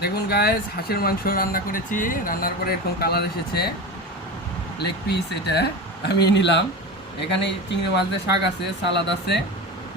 দেখুন গায়েস হাঁসের মাংস রান্না করেছি। রান্নার পরে এরকম কালার এসেছে। লেগ পিস এটা আমি নিলাম। এখানে চিংড়ি মাছ দিয়ে শাক আছে সালাদ আছে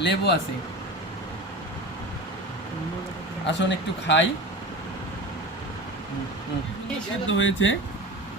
লেবু আছে। আসুন একটু খাই। সিদ্ধ হয়েছে।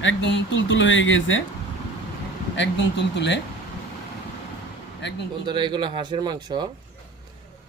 একদম তুলতুলে হয়ে গিয়েছে একদম তুলতুলে। একদম বন্ধুরা এগুলো হাঁসের মাংস।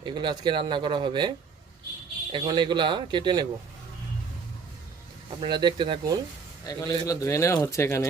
এগুলো আজকে রান্না করা হবে। এখন এগুলা কেটে নেব। আপনারা দেখতে থাকুন। এখন এগুলো ধুয়ে নেওয়া হচ্ছে এখানে।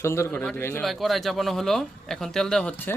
সুন্দর করে ধুয়ে নেওয়া কড়াই চাপানো হলো। এখন তেল দেওয়া হচ্ছে।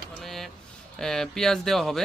এখানে পেঁয়াজ দেওয়া হবে।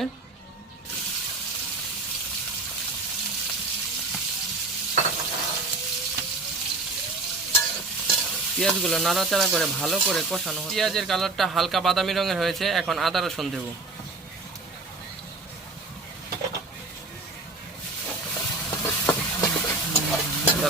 পেঁয়াজগুলো নাড়াচাড়া করে ভালো করে কষানো। পেঁয়াজের কালারটা হালকা বাদামি রঙের হয়েছে। এখন আদা রসুন দেব।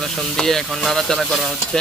রসুন দিয়ে এখন নাড়াচাড়া করা হচ্ছে।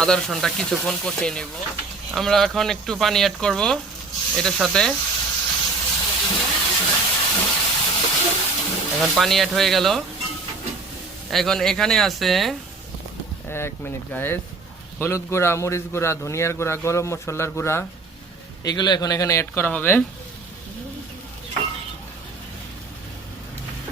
আদা রসুনটা কিছুক্ষণ কষিয়ে নেব। আমরা এখন একটু পানি অ্যাড করব এটার সাথে। এখন পানি অ্যাড হয়ে গেল। এখন এখানে আছে, এক মিনিট গায়েস হলুদ গুঁড়া, মরিচ গুঁড়া, ধনিয়ার গুঁড়া, গরম মশলার গুঁড়া, এগুলো এখন এখানে অ্যাড করা হবে।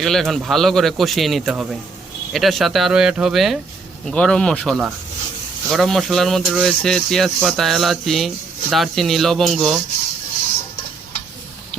এগুলো এখন ভালো করে কষিয়ে নিতে হবে। এটার সাথে আরও অ্যাড হবে গরম মশলা। গরম মশলার মধ্যে রয়েছে পেঁয়াজপাতা এলাচি, দারচিনি, লবঙ্গ,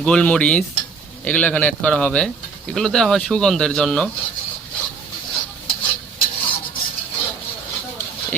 গোলমরিচ, এগুলো এখানে অ্যাড করা হবে। এগুলো দেওয়া হয় সুগন্ধের জন্য।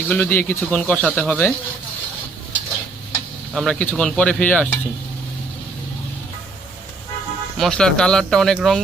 এগুলো দিয়ে কিছুক্ষণ কষাতে হবে। আমরা কিছুক্ষণ পরে ফিরে আসছি। মশলার কালারটা অনেক রং,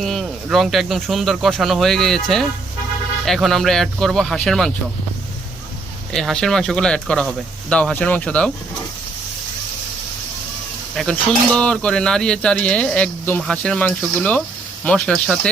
রংটা একদম সুন্দর কষানো হয়ে গিয়েছে। এখন আমরা অ্যাড করব হাঁসের মাংস। এই হাঁসের মাংসগুলো অ্যাড করা হবে। দাও হাঁসের মাংস, দাও। এখন সুন্দর করে নাড়িয়ে চাড়িয়ে একদম হাঁসের মাংসগুলো মশলার সাথে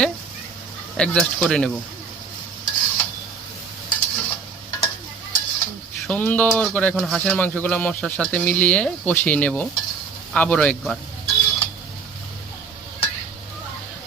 অ্যাডজাস্ট করে নেব। সুন্দর করে এখন হাঁসের মাংসগুলো মশলার সাথে মিলিয়ে কষিয়ে নেব। আবারও একবার।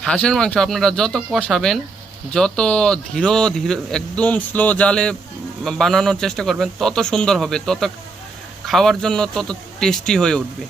হাঁসের মাংস আপনারা যত কষাবেন, যত ধীর ধীর একদম স্লো জালে বানানোর চেষ্টা করবেন, তত সুন্দর হবে, তত খাওয়ার জন্য তত টেস্টি হয়ে উঠবে।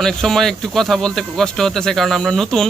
অনেক সময় একটু কথা বলতে কষ্ট হতেছে কারণ আমরা নতুন,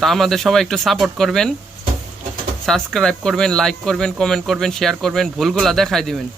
তা আমাদের সবাই একটু সাপোর্ট করবেন সাবস্ক্রাইব করবেন লাইক করবেন কমেন্ট করবেন শেয়ার করবেন, ভুলগুলা দেখাই দিবেন।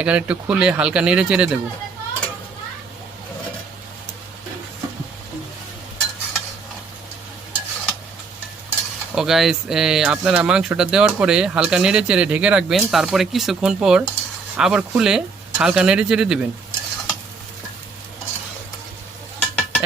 এখানে একটু খুলে হালকা নেড়ে চেড়ে দেবো। ও গাইস আপনারা মাংসটা দেওয়ার পরে হালকা নেড়ে চেড়ে ঢেকে রাখবেন, তারপরে কিছুক্ষণ পর আবার খুলে হালকা নেড়ে চেড়ে দেবেন।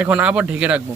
এখন আবার ঢেকে রাখব।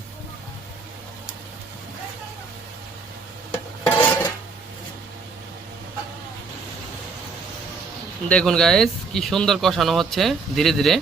দেখুন গাইস কি সুন্দর কষানো হচ্ছে, ধীরে ধীরে।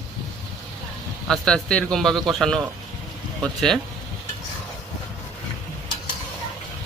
আস্তে আস্তে এরকমভাবে কষানো হচ্ছে।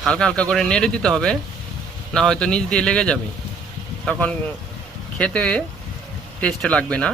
হালকা হালকা করে নেড়ে দিতে হবে, না হয়তো নিচ দিয়ে লেগে যাবে। তখন খেতে টেস্ট লাগবে না,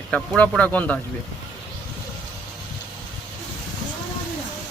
একটা পোড়া পোড়া গন্ধ আসবে।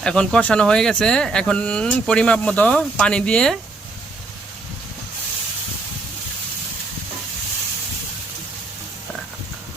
এখন কষানো হয়ে গেছে, এখন পরিমাপ মতো পানি দিয়ে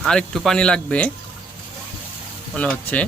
আর একটু পানি লাগবে। মনে হচ্ছে।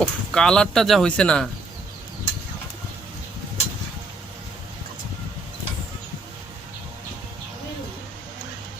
ওফ কালারটা যা হয়েছে না।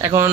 এখন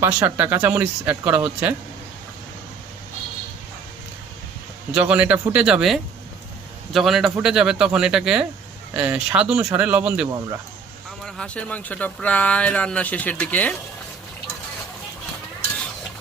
পাঁচ সাতটা কাঁচামরিচ অ্যাড করা হচ্ছে। যখন এটা ফুটে যাবে, যখন এটা ফুটে যাবে, তখন এটাকে স্বাদ অনুসারে লবণ দেবো আমরা। হাঁসের মাংসটা প্রায় রান্না শেষের দিকে।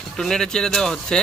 একটু নেড়ে চেড়ে দেওয়া হচ্ছে।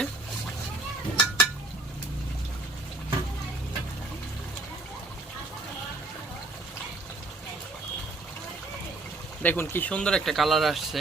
দেখুন কি সুন্দর একটা কালার আসছে।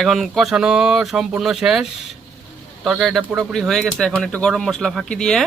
এখন কষানো সম্পূর্ণ শেষ। তরকারিটা পুরোপুরি হয়ে গেছে। এখন একটু গরম মশলা ফাঁকি দিয়ে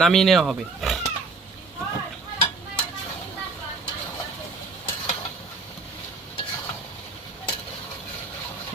নামিয়ে নেওয়া হবে।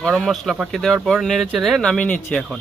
গরম মশলা ফাঁকি দেওয়ার পর নেড়ে চেড়ে নামিয়ে নিচ্ছি এখন।